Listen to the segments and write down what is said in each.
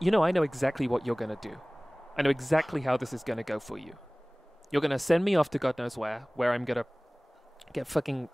you know, I know exactly what you're going to do. I know exactly how this is going to go for you. You're going to send me off to God knows where, where I'm going to get fucking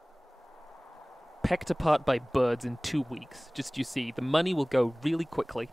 pecked apart by birds in two weeks. Just you see, the money will go really quickly.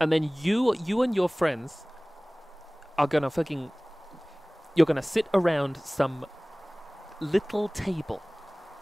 And then you, you and your friends are going to fucking. You're going to sit around some little table.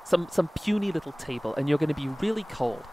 Some, some puny little table, and you're going to be really cold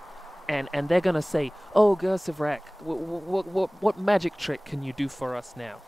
and and they're gonna say, "Oh, Gur Sevraq, what, what what what magic trick can you do for us now?"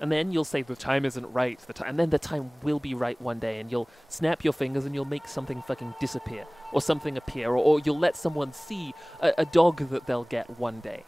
And then you'll say, "The time isn't right." The time, and then the time will be right one day, and you'll snap your fingers and you'll make something fucking disappear, or something appear, or, or you'll let someone see a, a dog that they'll get one day,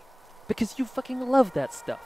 because you fucking love that stuff.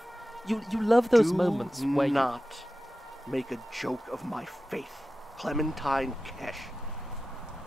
You you love those Do moments where you, not make a joke of my faith, Clementine Kesh.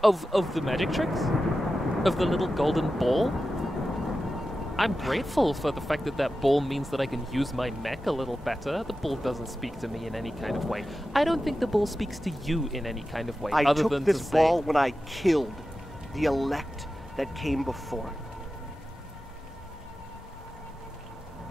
of of the magic tricks, of the little golden ball. I'm grateful for the fact that that ball means that I can use my mech a little better. The ball doesn't speak to me in any kind of way. I don't think the ball speaks to you in any kind of way, I other took than this to say, ball when I killed the elect that came before.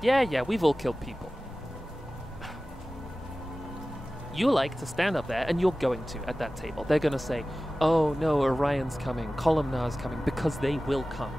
"Yeah, yeah, we've all killed people." You like to stand up there, and you're going to at that table. They're going to say, "Oh no, Orion's coming, Columnar's coming," because they will come.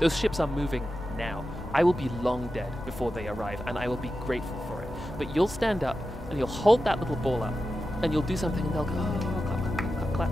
Those ships are moving now. I will be long dead before they arrive, and I will be grateful for it. But you'll stand up, and you'll hold that little ball up, and you'll do something, and they'll go, "Oh, clap, clap, clap, clap, clap,"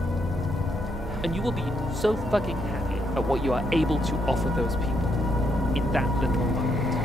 and you will be so fucking happy at what you are able to offer those people in that little moment.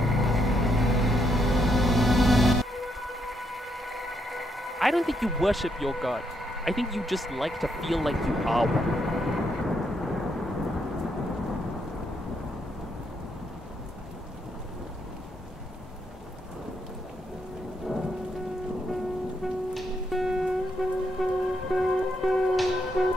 I don't think you worship your god. I think you just like to feel like you are one.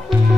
Thank